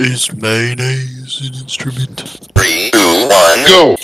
Is mayonnaise an instrument? Three, two, one, go!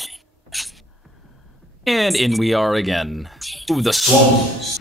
And in we are again. Ooh, the swamps.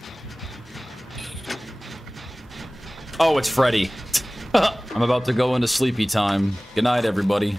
Oh, it's Freddy. I'm about to go into sleepy time. Good night, everybody.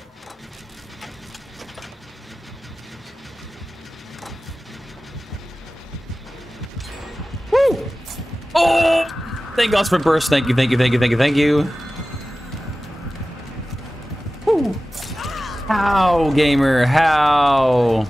Woo! Oh! Thank God for burst. Thank you, thank you, thank you, thank you, thank you. How, gamer? How?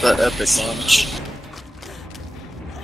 That epic launch.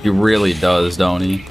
He really does, don't he?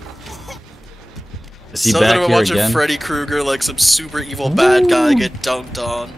Is he Something back about here watching again? Freddy Krueger like some super evil bad guy get dunked on.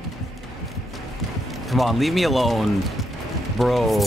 Come on, leave me alone, bro.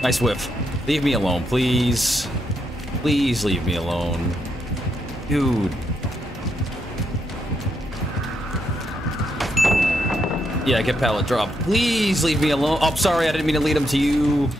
Nice whip. Leave me alone, please. Please leave me alone. Dude. Yeah, get pallet drop. Please leave me alone. Oh, sorry, I didn't mean to lead him to you.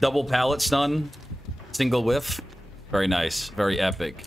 Double pallet stun. Single whiff. Very nice. Very epic.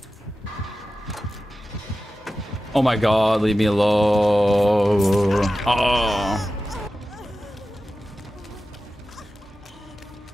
Oh my god, leave me alone. Oh.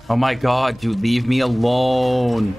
Oh my god, dude, leave me alone.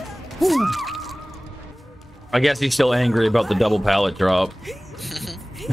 I guess he's still angry about the double pallet drop.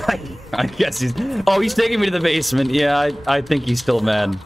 I, I guess he's... Oh, he's taking me to the basement. Yeah, I, I think he's still mad.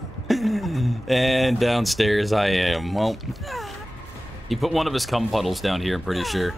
and downstairs I am. Well, he put one of his cum puddles down here, I'm pretty sure.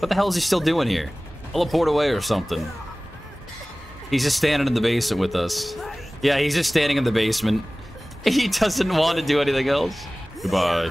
What the hell is he still doing here? Teleport away or something. He's just standing in the basement with us. Yeah, he's just standing in the basement. He doesn't want to do anything else. Goodbye.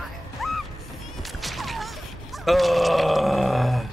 Ugh.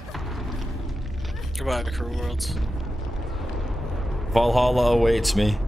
Goodbye to Crew Worlds. Valhalla awaits me.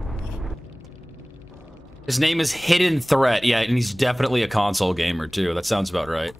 His name is Hidden Threat. Yeah, and he's definitely a console gamer too. That sounds about right.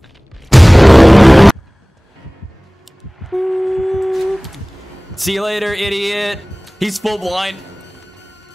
See you later, idiot. He's full blind.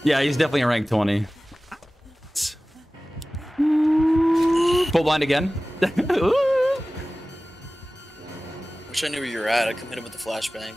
Yeah, he's definitely a rank 20. Full blind again. Wish I knew where you were at. I come hit him with the flashbang.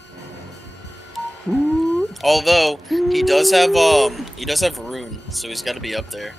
Although he does have um he does have ruin, so he's got to be up there.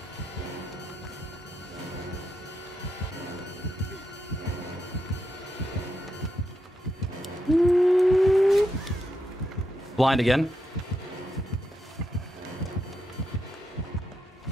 Blind again.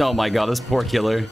Oh my god, this poor killer.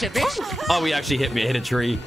Gotcha, bitch! Oh, he actually hit me. Hit a tree.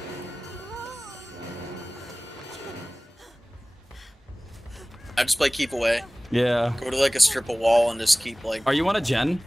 I just play keep away. Yeah. Go to like a strip of wall and just keep like. Are you on a gen?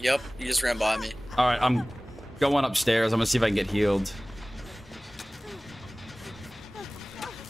Yep, you just ran by me. All right, I'm going upstairs. I'm gonna see if I can get healed.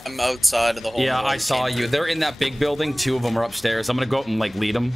I'm outside of the whole. Yeah, I saw came you. They're in that big building. Two of them are upstairs. I'm gonna go up and like lead them.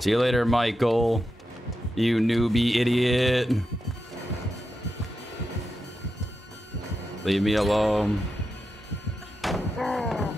See you later, Michael. You newbie idiot. Leave me alone.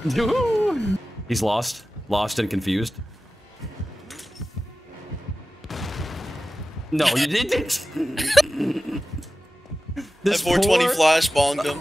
He's lost. Lost and confused. No, you didn't. That 420 flash bonged him.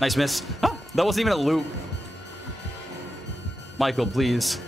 Nice miss. Huh, that wasn't even a loop. Michael, please.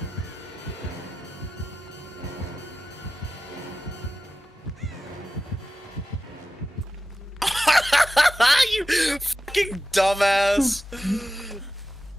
Fucking dumbass.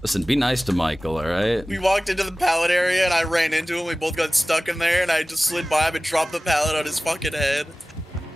Listen, be nice to Michael, all right? We walked into the pallet area and I ran into him. We both got stuck in there and I just slid by him and dropped the pallet on his fucking head.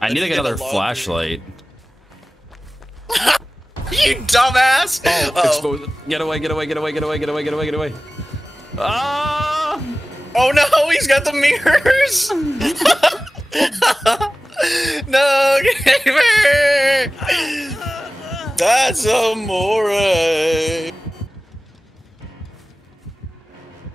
I need to get get another flashlight. You dumbass! Oh, Uh-oh. expose- Get away, get away, get away, get away, get away, get away, get away. Ah! Oh no, he's got the mirrors! no, gamer! That's amore!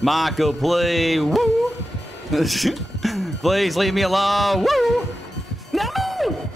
Marco, play. Woo! Please leave me alone. Woo! No!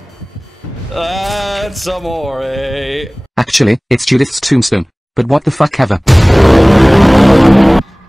That's amore. Actually, it's Judith's tombstone. But what the fuck ever.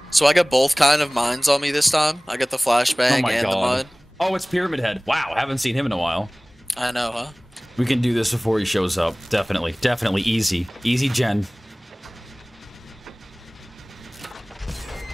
So I got both kind of mines on me this time. I got the flashbang Oh my and the god. Oh, it's Pyramid Head. Wow, haven't seen him in a while. I know, huh? We can do this before he shows up. Definitely. Definitely easy. Easy gen.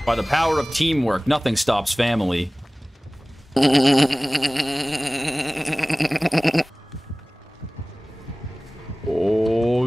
By the power of teamwork, nothing stops family. oh,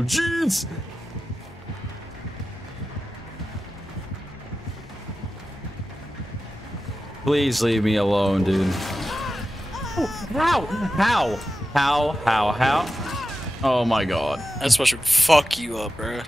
jeez! Please leave me alone, dude. How? How? How? How? How? Oh my god. That's what should fuck you up, bro.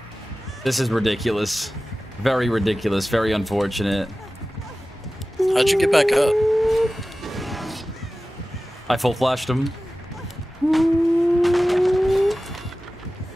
This is ridiculous. Very ridiculous. Very unfortunate. How'd you get back up? I full flashed him.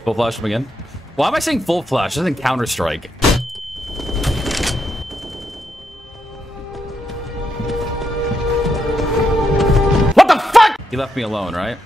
Full flashed him again. Why am I saying full flash? This isn't Counter Strike. He left me alone, right?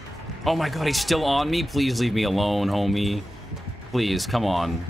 Oh my god, he's still on me. Please leave me alone, homie. Please, come on.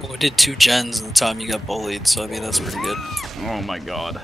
Well, we did two gens in the time you got bullied, so I mean that's pretty good. Oh my god.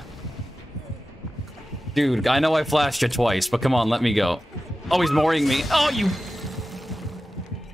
Dude, I know I flashed you twice, but come on, let me go. Oh, he's mooring me. Oh, you...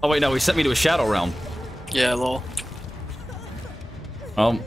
Oh, wait, no, he sent me to a Shadow Realm. Yeah, lol. Um...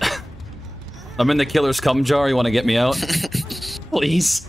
I'm in the killer's cum jar. You want to get me out? Please.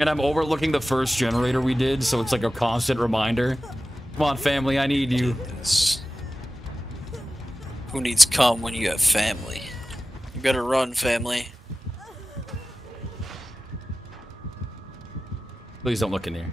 And I'm overlooking the first generator we did, so it's like a constant reminder. Come on, family, I need you. Who needs cum when you have family? You better run, family. Please don't look in here.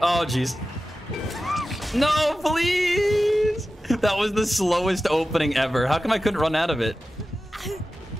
Oh, jeez. No, please! That was the slowest opening ever. How come I couldn't run out of it?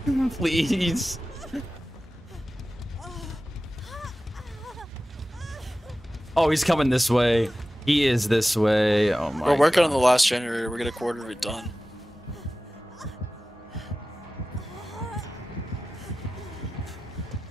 Please. Oh, he's coming this way. He is this way. Oh my We're working on the last generator. We're gonna quarter of it done.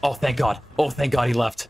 Oh, thank God. Oh, thank God he left.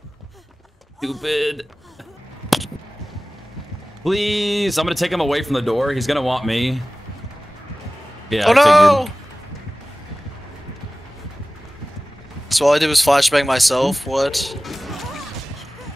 Stupid. Please, I'm gonna take him away from the door. He's gonna want me. Yeah. oh no! So all I did was flashbang myself. What?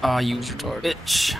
Ah, you retarded. bitch.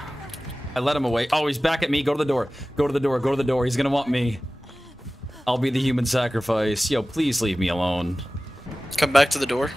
I let him away. Oh, he's back at me. Go to the door. Go to the door. Go to the door. He's gonna want me. I'll be the human sacrifice. Yo, please leave me alone. Come back to the door.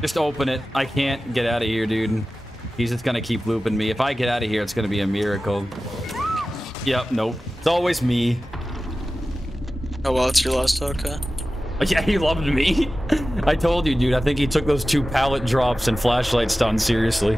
Just open it. I can't get out of here, dude. He's just gonna keep looping me. If I get out of here, it's gonna be a miracle. Yep, nope. It's always me. Oh well, it's your last talk, huh? Yeah, he loved me. I told you, dude. I think he took those two pallet drops and flashlight stun seriously.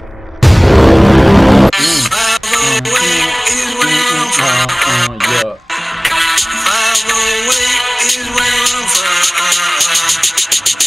yeah.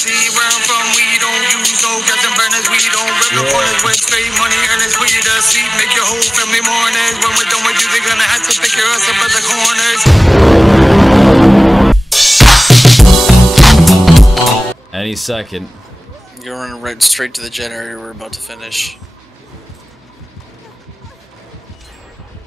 See where I'm from, we don't use no gas and burners. We don't rip the corners with straight money earners. We the seat, make your whole family mourners. When we're done have to pick your ass up at the corners. Any second. You're running right straight to the generator. We're about to finish.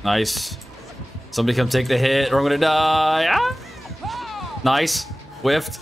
Nice. Somebody come take the hit or I'm gonna die. Ah! Nice. Whiffed.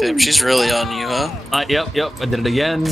Damn, she's really on you, huh? Uh, yep, yep. I did it again.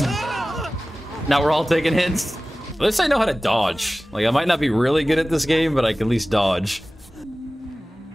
Now we're all taking hits. At least I know how to dodge. Like, I might not be really good at this game, but I can at least dodge.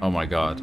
Oh my god.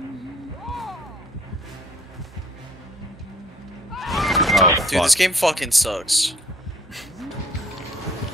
Oh, Dude, fuck. this game fucking sucks.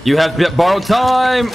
You have b- borrowed time!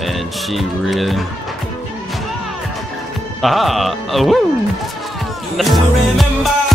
And she really... Aha! Oh, woo! Remember